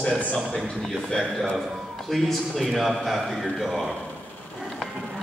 said something to the effect of, please clean up after your dog.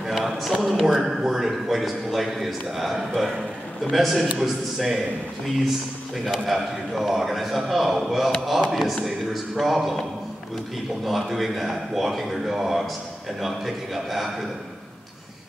Now, some of them weren't worded quite as politely as that, but the message was the same, please clean up after your dog. And I thought, oh, well, obviously there is a problem with people not doing that, walking their dogs and not picking up after them.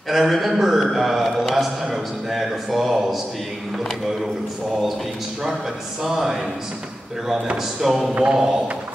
And I remember uh, the last time I was in Niagara Falls, being looking out over the falls, being struck by the signs that are on that stone wall.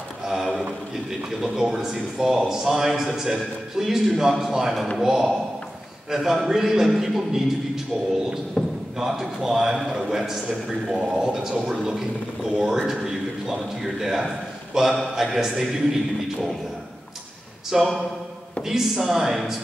If you look over to see the falls, signs that said, "Please do not climb on the wall." And I thought, really, like people need to be told not to climb on a wet, slippery wall that's overlooking a gorge where you could plummet to your death. But I guess they do need to be told that. So these signs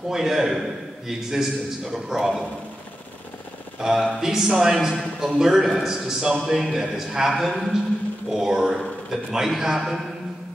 point out the existence of a problem. Uh, these signs alert us to something that has happened, or that might happen,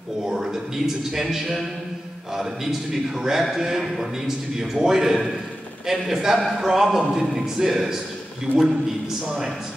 or that needs attention, uh, that needs to be corrected, or needs to be avoided. And if that problem didn't exist, you wouldn't need the signs.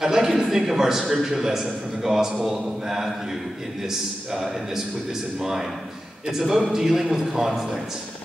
I'd like you to think of our scripture lesson from the Gospel of Matthew in this, uh, in this, with this in mind. It's about dealing with conflicts.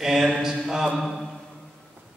And um,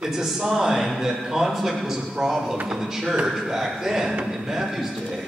it's a sign that conflict was a problem in the church back then, in Matthew's day,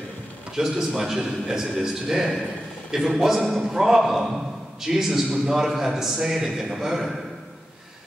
just as much as it is today. If it wasn't a problem, Jesus would not have had to say anything about it.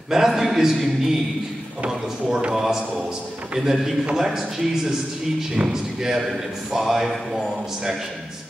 Matthew is unique among the four Gospels in that he collects Jesus' teachings together in five long sections.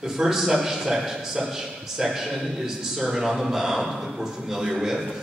The first such, sec such section is the Sermon on the Mount that we're familiar with.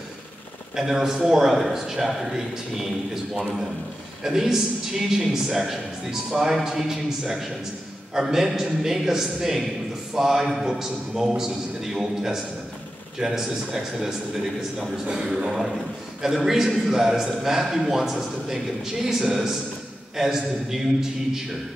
And there are four others. Chapter 18 is one of them. And these teaching sections, these five teaching sections, are meant to make us think of the five books of Moses in the Old Testament Genesis, Exodus, Leviticus, Numbers, and Deuteronomy. And the reason for that is that Matthew wants us to think of Jesus as the new teacher,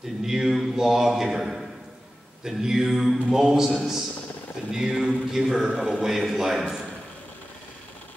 the new lawgiver, the new Moses, the new giver of a way of life.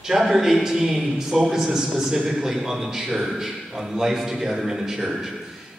Chapter 18 focuses specifically on the church, on life together in the church.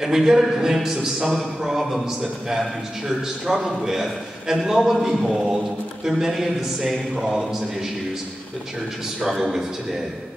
And we get a glimpse of some of the problems that Matthew's church struggled with. And lo and behold, there are many of the same problems and issues that churches struggle with today.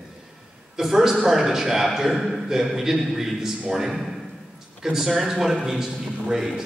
The first part of the chapter that we didn't read this morning concerns what it means to be great.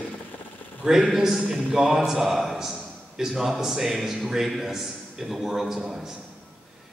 Greatness in God's eyes is not the same as greatness in the world's eyes.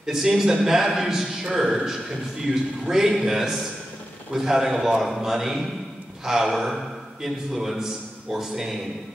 It seems that Matthew's church confused greatness with having a lot of money, power, influence, or fame.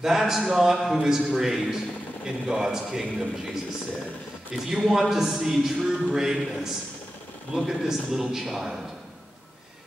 That's not who is great in God's kingdom, Jesus said. If you want to see true greatness, look at this little child.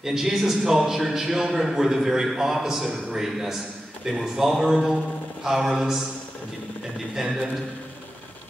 In Jesus' culture, children were the very opposite of greatness. They were vulnerable, powerless, and, de and dependent.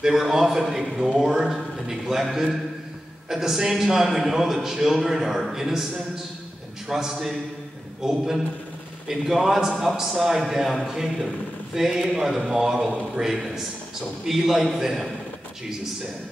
They were often ignored and neglected. At the same time, we know that children are innocent and trusting open. In God's upside down kingdom, they are the model of greatness. So be like them, Jesus said.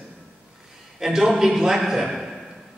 And don't neglect them.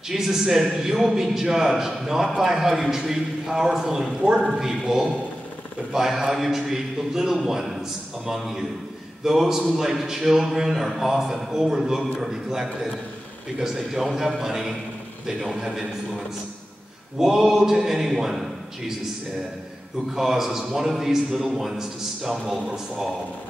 Jesus said, You will be judged not by how you treat powerful and important people, but by how you treat the little ones among you. Those who, like children, are often overlooked or neglected because they don't have money, they don't have influence. Woe to anyone, Jesus said, who causes one of these little ones to stumble or fall.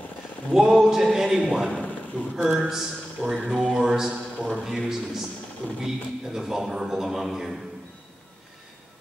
Woe to anyone who hurts or ignores or abuses the weak and the vulnerable among you.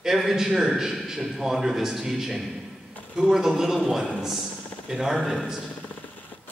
Every church should ponder this teaching. Who are the little ones in our midst?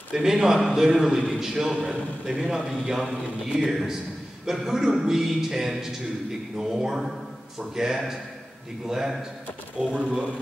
They may not literally be children, they may not be young in years, but who do we tend to ignore, forget, neglect, overlook,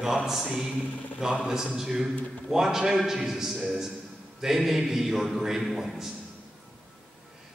not see, not listen to? Watch out, Jesus says. They may be your great ones.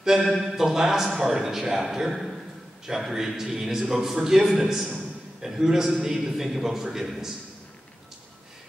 Then the last part of the chapter, chapter 18, is about forgiveness. And who doesn't need to think about forgiveness?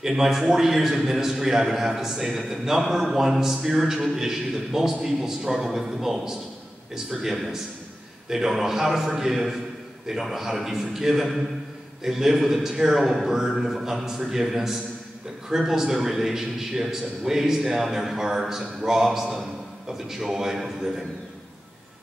In my 40 years of ministry, I would have to say that the number one spiritual issue that most people struggle with the most is forgiveness. They don't know how to forgive, They don't know how to be forgiven. They live with a terrible burden of unforgiveness that cripples their relationships and weighs down their hearts and robs them of the joy of living.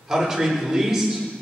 How to treat the least,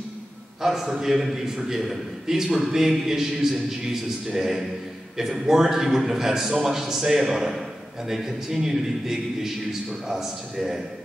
how to forgive and be forgiven. These were big issues in Jesus' day. If it weren't, he wouldn't have had so much to say about it. And they continue to be big issues for us today.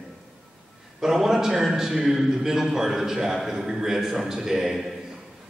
But I want to turn to the middle part of the chapter that we read from today,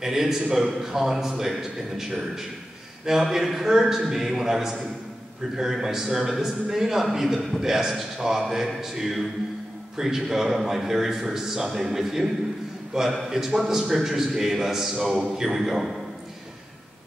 and it's about conflict in the church. Now, it occurred to me when I was preparing my sermon, this may not be the best topic to preach about on my very first Sunday with you, but it's what the scriptures gave us, so here we go.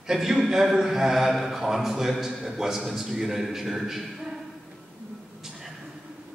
Have you ever had a conflict at Westminster United Church?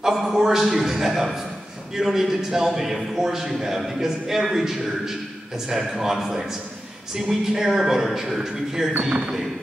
Of course you have. You don't need to tell me, of course you have, because every church has had conflicts. See, we care about our church, we care deeply.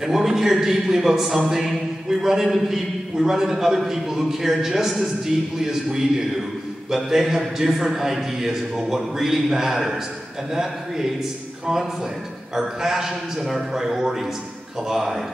And when we care deeply about something, we run into people, we run into other people who care just as deeply as we do, but they have different ideas about what really matters. And that creates conflict. Our passions and our priorities collide.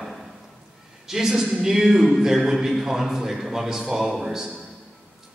Jesus knew there would be conflict among his followers.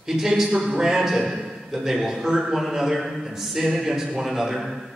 He takes for granted that they will hurt one another and sin against one another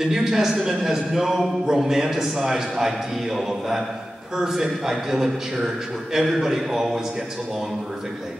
the New Testament has no romanticized ideal of that perfect, idyllic church where everybody always gets along perfectly.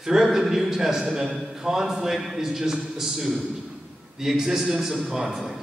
Throughout the New Testament, conflict is just assumed. The existence of conflict.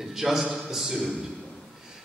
It's just assumed.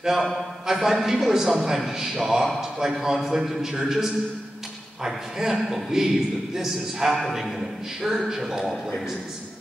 Now, I find people are sometimes shocked by conflict in churches. I can't believe that this is happening in a church of all places.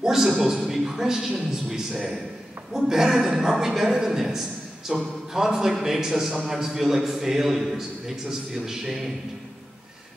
We're supposed to be Christians, we say. We're better than, aren't we better than this? So conflict makes us sometimes feel like failures. It makes us feel ashamed.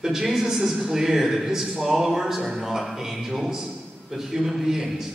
But Jesus is clear that his followers are not angels, but human beings,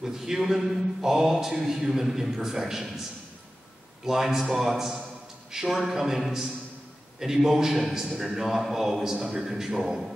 with human, all too human imperfections, blind spots, shortcomings, and emotions that are not always under control.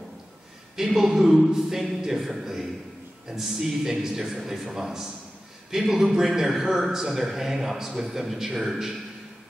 People who think differently and see things differently from us. People who bring their hurts and their hang-ups with them to church.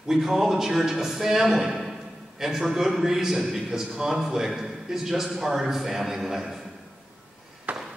We call the church a family, and for good reason, because conflict is just part of family life.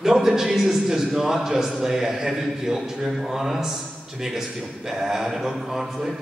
Note that Jesus does not just lay a heavy guilt trip on us to make us feel bad about conflict.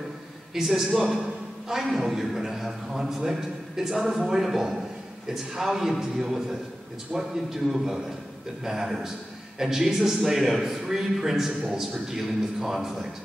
He says, look, I know you're going to have conflict. It's unavoidable. It's how you deal with it. It's what you do about it that matters. And Jesus laid out three principles for dealing with conflict.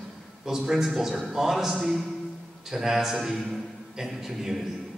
Those principles are honesty, tenacity, and community.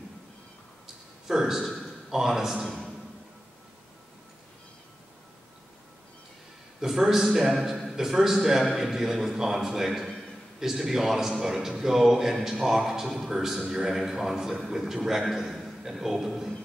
First, honesty. The first step, the first step in dealing with conflict is to be honest about it, to go and talk to the person you're having conflict with directly and openly.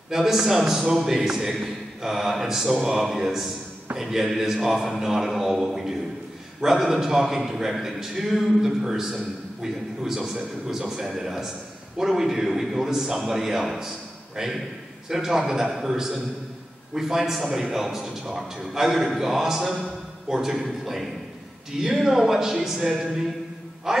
Now this sounds so basic uh, and so obvious, and yet it is often not at all what we do. Rather than talking directly to the person we, who, has who has offended us, what do we do? We go to somebody else, right? Instead of talking to that person, we find somebody else to talk to, either to gossip or to complain. Do you know what she said to me? I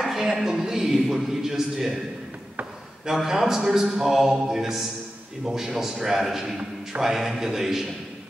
can't believe what he just did. Now, counselors call this emotional strategy triangulation.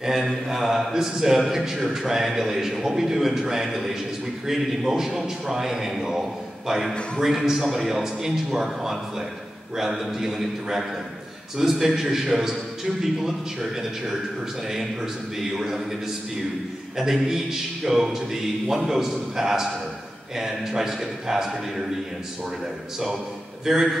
And uh, this is a picture of triangulation. What we do in triangulation is we create an emotional triangle by bringing somebody else into our conflict rather than dealing it directly. So this picture shows two people in the church, in the church, person A and person B, who are having a dispute, and they each go to the, one goes to the pastor and tries to get the pastor to intervene and sort it out. So very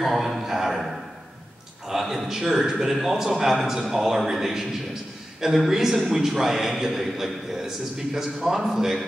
common pattern uh, in the church, but it also happens in all our relationships. And the reason we triangulate like this is because conflict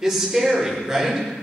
is scary, right?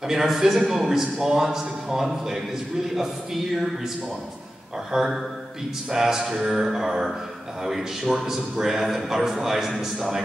I mean, our physical response to conflict is really a fear response. Our heart beats faster, our, uh, we get shortness of breath and butterflies in the stomach.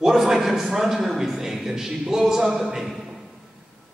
What if I confront her, we think, and she blows up at me?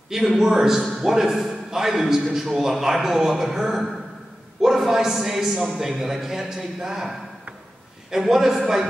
Even worse, what if I lose control and I blow up at her? What if I say something that I can't take back? And what if by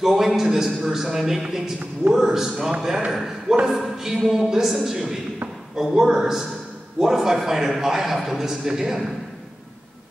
going to this person, I make things worse, not better? What if he won't listen to me? Or worse, what if I find out I have to listen to him?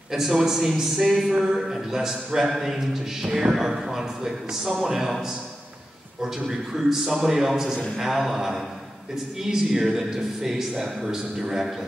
And so it seems safer and less threatening to share our conflict with someone else or to recruit somebody else as an ally. It's easier than to face that person directly.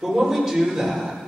But when we do that,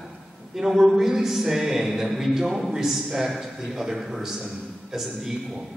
you know, we're really saying that we don't respect the other person as an equal.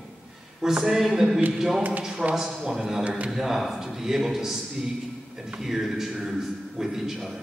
We're saying that we don't trust one another enough to be able to speak and hear the truth with each other.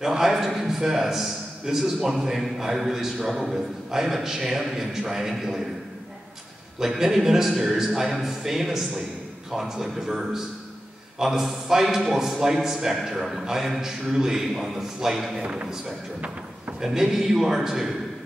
Now, I have to confess, this is one thing I really struggle with. I am a champion triangulator. Like many ministers, I am famously conflict averse. On the fight or flight spectrum, I am truly on the flight end of the spectrum. And maybe you are too.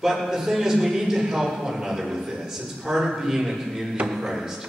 But the thing is, we need to help one another with this. It's part of being a community of Christ.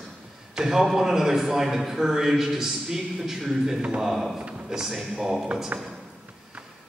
To help one another find the courage to speak the truth in love, as St. Paul puts it.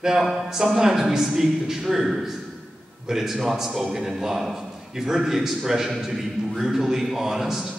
Now, sometimes we speak the truth, but it's not spoken in love. You've heard the expression to be brutally honest.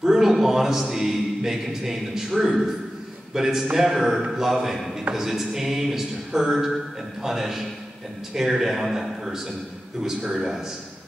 Brutal honesty may contain the truth, but it's never loving because its aim is to hurt and punish and tear down that person who has hurt us.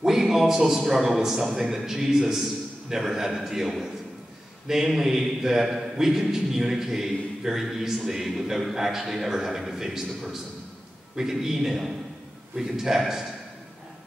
We also struggle with something that Jesus never had to deal with. Namely, that we can communicate very easily without actually ever having to face the person. We can email, we can text,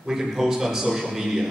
we can post on social media,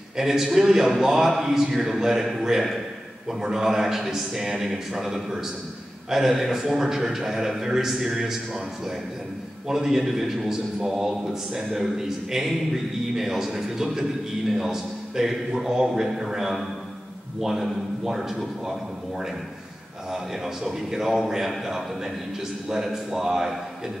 and it's really a lot easier to let it rip when we're not actually standing in front of the person. I had a, in a former church, I had a very serious conflict, and one of the individuals involved would send out these angry emails, and if you looked at the emails, they were all written around one and one or two o'clock in the morning. Uh, you know, so he'd get all ramped up, and then he'd just let it fly in the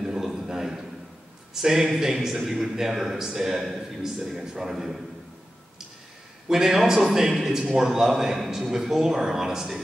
middle of the night, saying things that he would never have said if he was sitting in front of you. We may also think it's more loving to withhold our honesty.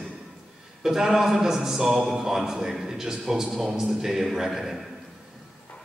But that often doesn't solve the conflict, it just postpones the day of reckoning.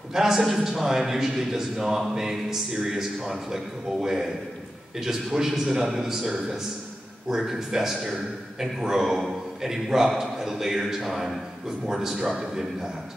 The passage of time usually does not make a serious conflict go away. It just pushes it under the surface where it can fester and grow and erupt at a later time with more destructive impact.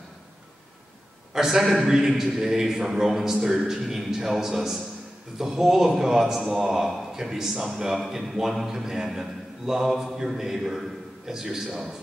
Our second reading today from Romans 13 tells us that the whole of God's law can be summed up in one commandment love your neighbor as yourself.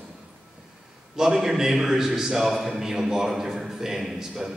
Loving your neighbor as yourself can mean a lot of different things, but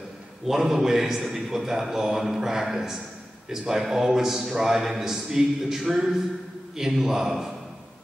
one of the ways that we put that law into practice is by always striving to speak the truth in love,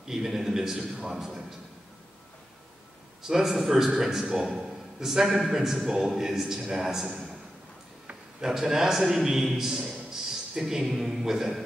even in the midst of conflict. So that's the first principle. The second principle is tenacity. Now, tenacity means sticking with it,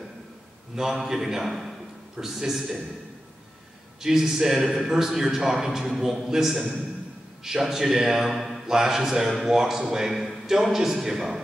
not giving up, persisting. Jesus said, if the person you're talking to won't listen, shuts you down, lashes out, walks away, don't just give up.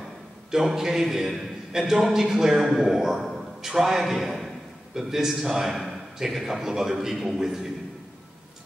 Don't cave in, and don't declare war. Try again, but this time, take a couple of other people with you.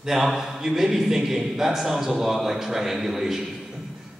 Now, you may be thinking, that sounds a lot like triangulation.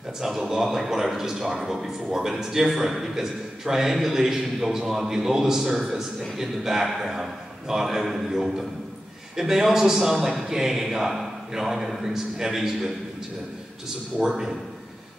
That sounds a lot like what I was just talking about before, but it's different because triangulation goes on below the surface and in the background, not out in the open. It may also sound like ganging up. You know, I'm going to bring some heavies with me to, to support me.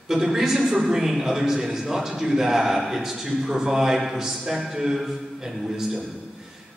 But the reason for bringing others in is not to do that, it's to provide perspective and wisdom.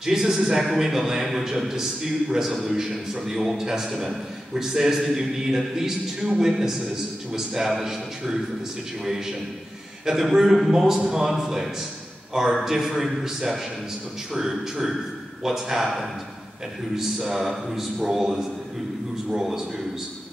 Jesus is echoing the language of dispute resolution from the Old Testament, which says that you need at least two witnesses to establish the truth of the situation. At the root of most conflicts are differing perceptions of true, truth, what's happened, and whose, uh, whose, role is, who, whose role is whose.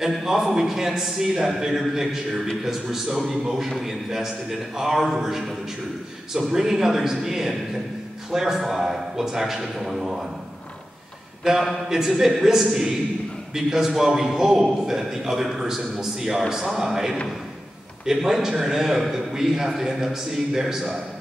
And often we can't see that bigger picture because we're so emotionally invested in our version of the truth. So bringing others in can clarify what's actually going on. Now, it's a bit risky because while we hope that the other person will see our side, it might turn out that we have to end up seeing their side.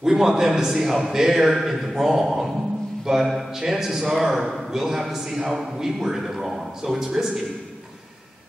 We want them to see how they're in the wrong, but chances are we'll have to see how we were in the wrong. So it's risky.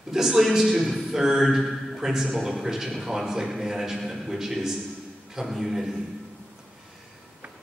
But this leads to the third principle of Christian conflict management, which is community.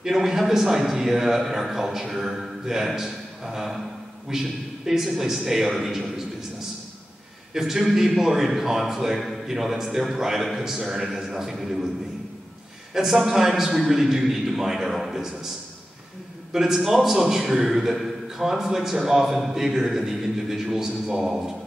You know, we have this idea in our culture that uh, we should basically stay out of each other's business. If two people are in conflict, you know, that's their private concern. It has nothing to do with me. And sometimes we really do need to mind our own business. But it's also true that conflicts are often bigger than the individuals involved.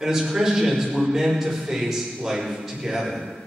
And as Christians, we're meant to face life together.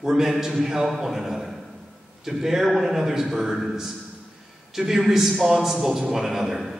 We're meant to help one another, to bear one another's burdens, to be responsible to one another.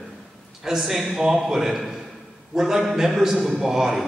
As St. Paul put it, we're like members of a body.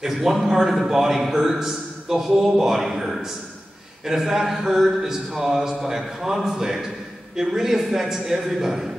If one part of the body hurts, the whole body hurts. And if that hurt is caused by a conflict, it really affects everybody.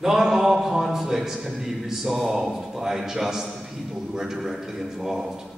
Not all conflicts can be resolved by just the people who are directly involved.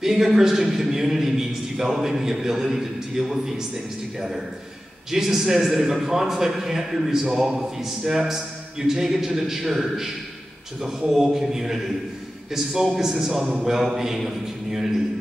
Being a Christian community means developing the ability to deal with these things together. Jesus says that if a conflict can't be resolved with these steps, you take it to the church, to the whole community. His focus is on the well-being of the community.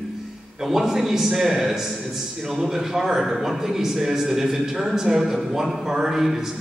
And one thing he says, it's you know a little bit hard, but one thing he says that if it turns out that one party is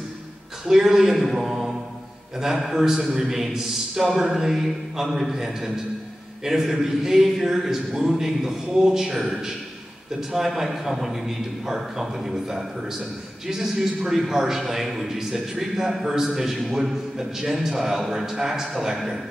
clearly in the wrong, and that person remains stubbornly unrepentant, and if their behavior is wounding the whole church, the time might come when you need to part company with that person. Jesus used pretty harsh language. He said, treat that person as you would a Gentile or a tax collector.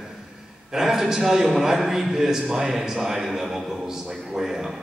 And I have to tell you, when I read this, my anxiety level goes like way up.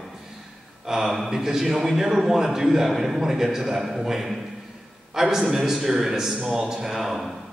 Um, because, you know, we never want to do that. We never want to get to that point. I was the minister in a small town.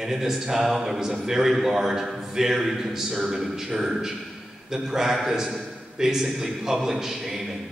And in this town, there was a very large, very conservative church that practiced basically public shaming.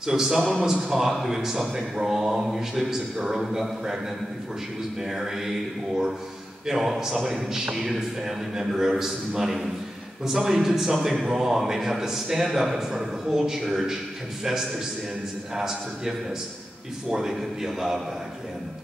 So if someone was caught doing something wrong, usually it was a girl who got pregnant before she was married, or you know, somebody who cheated a family member out of some money. When somebody did something wrong, they'd have to stand up in front of the whole church, confess their sins, and ask forgiveness before they could be allowed back in.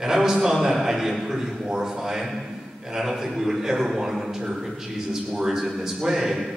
And I always found that idea pretty horrifying, and I don't think we would ever want to interpret Jesus' words in this way.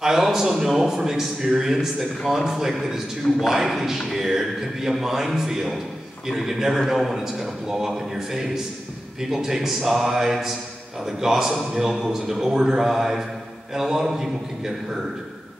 I also know from experience that conflict that is too widely shared can be a minefield. You know, you never know when it's going to blow up in your face. People take sides, uh, the gossip mill goes into overdrive, and a lot of people can get hurt.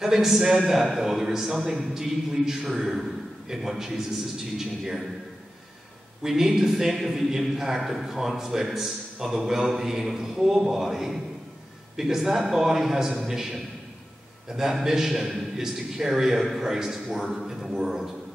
Having said that, though, there is something deeply true in what Jesus is teaching here. We need to think of the impact of conflicts on the well-being of the whole body because that body has a mission. And that mission is to carry out Christ's work in the world.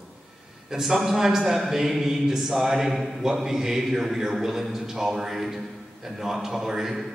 And sometimes that may mean deciding what behavior we are willing to tolerate and not tolerate,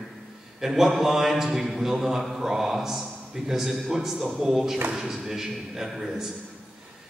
and what lines we will not cross, because it puts the whole church's mission at risk.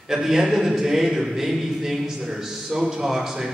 At the end of the day, there may be things that are so toxic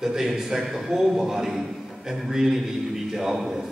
that they infect the whole body and really need to be dealt with.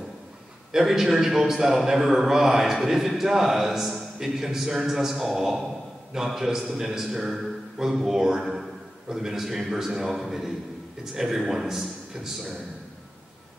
Every church hopes that'll never arise, but if it does, it concerns us all, not just the minister or the board or the ministry and personnel committee. It's everyone's concern.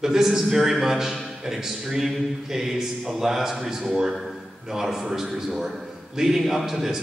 But this is very much an extreme case, a last resort, not a first resort. Leading up to this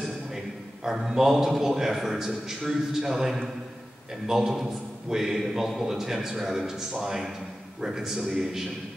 are multiple efforts of truth-telling and multiple way, multiple attempts rather, to find reconciliation.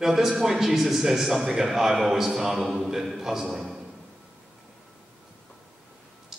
Now at this point Jesus says something that I've always found a little bit puzzling.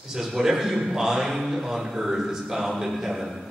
He says, whatever you bind on earth is bound in heaven.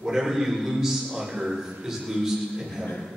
Whatever you loose on earth is loosed in heaven.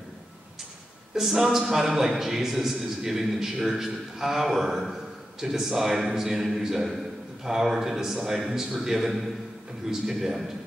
This sounds kind of like Jesus is giving the church the power to decide who's in and who's out. The power to decide who's forgiven and who's condemned.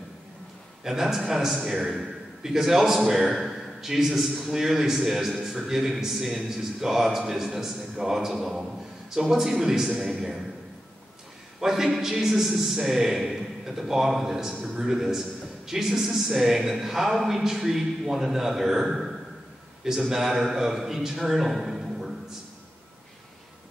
And that's kind of scary. Because elsewhere, Jesus clearly says that forgiving sins is God's business and God's alone. So what's he really saying here? Well, I think Jesus is saying, at the bottom of this, at the root of this, Jesus is saying that how we treat one another is a matter of eternal importance.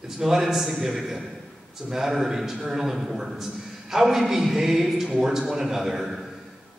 It's not insignificant. It's a matter of eternal importance. How we behave towards one another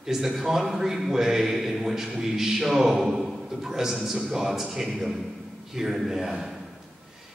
is the concrete way in which we show the presence of God's kingdom here and now.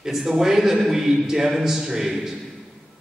It's the way that we demonstrate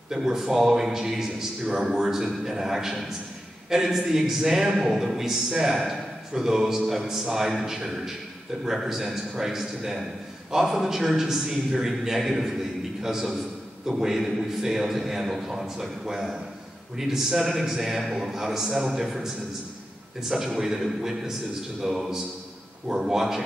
that we're following Jesus through our words and, actions. And it's the example that we set for those outside the church that represents Christ to them. Often the church is seen very negatively because of the way that we fail to handle conflict well. We need to set an example of how to settle differences in such a way that it witnesses to those who are watching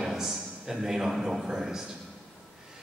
us and may not know Christ.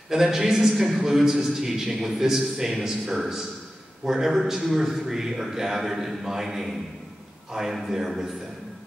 And then Jesus concludes his teaching with this famous verse Wherever two or three are gathered in my name, I am there with them.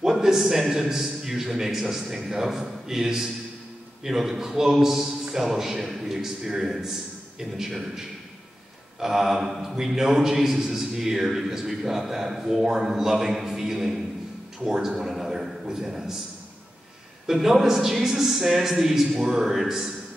What this sentence usually makes us think of is, you know, the close fellowship we experience in the church. Um, we know Jesus is here because we've got that warm, loving feeling towards one another within us. But notice Jesus says these words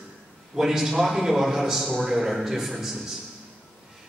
when he's talking about how to sort out our differences.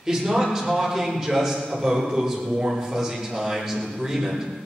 He's not talking just about those warm, fuzzy times of agreement,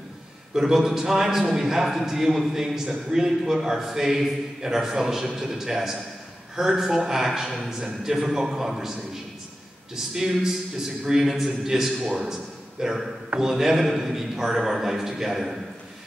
but about the times when we have to deal with things that really put our faith and our fellowship to the test hurtful actions and difficult conversations, disputes, disagreements, and discords that are, will inevitably be part of our life together.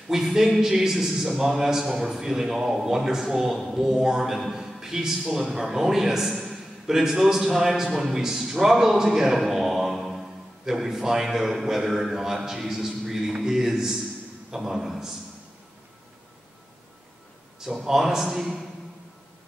We think Jesus is among us when we're feeling all wonderful and warm and peaceful and harmonious, but it's those times when we struggle to get along that we find out whether or not Jesus really is among us. So, honesty,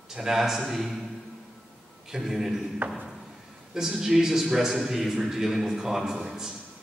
tenacity, community. This is Jesus' recipe for dealing with conflicts.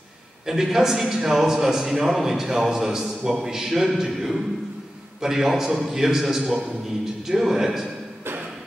And because he tells us, he not only tells us what we should do, but he also gives us what we need to do it,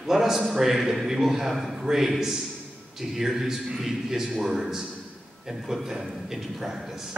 let us pray that we will have the grace to hear his, his words and put them into practice.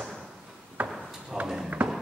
Amen.